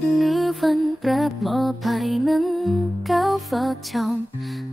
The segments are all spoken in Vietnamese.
Nữ văn rap mở bài nâng cao vợ chồng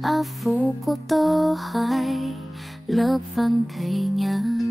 áp phụ của tôi hai lớp văn thầy nhang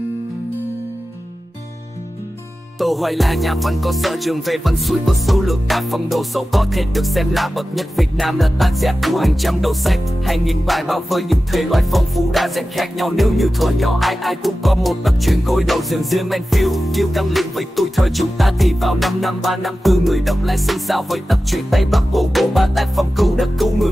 Tô Hoài là nhà văn có sở trường về văn xuôi, có số lượng đa phong độ sâu, có thể được xem là bậc nhất Việt Nam là tác giả của hàng trăm đầu sách. Hàng nghìn bài báo với những thể loại phong phú đa dạng khác nhau. Nếu như thuở nhỏ, ai ai cũng có một tập truyện gối đầu giường riêng phiêu. Yêu căng liền với tuổi thơ chúng ta thì vào năm năm, ba năm, tư người đọc lại xôn sao với tập truyện Tây Bắc Bộ Bộ ba tác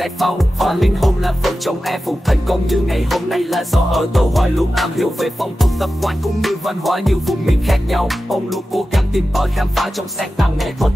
giải phóng. Và linh hồn là vợ chồng e phụ thành công như ngày hôm nay là do ở tổ Hoài luôn am hiểu về phong tục tập quán cũng như văn hóa nhiều vùng miền khác nhau. Ông luôn cố gắng tìm tòi khám phá trong sáng tạo nghệ thuật.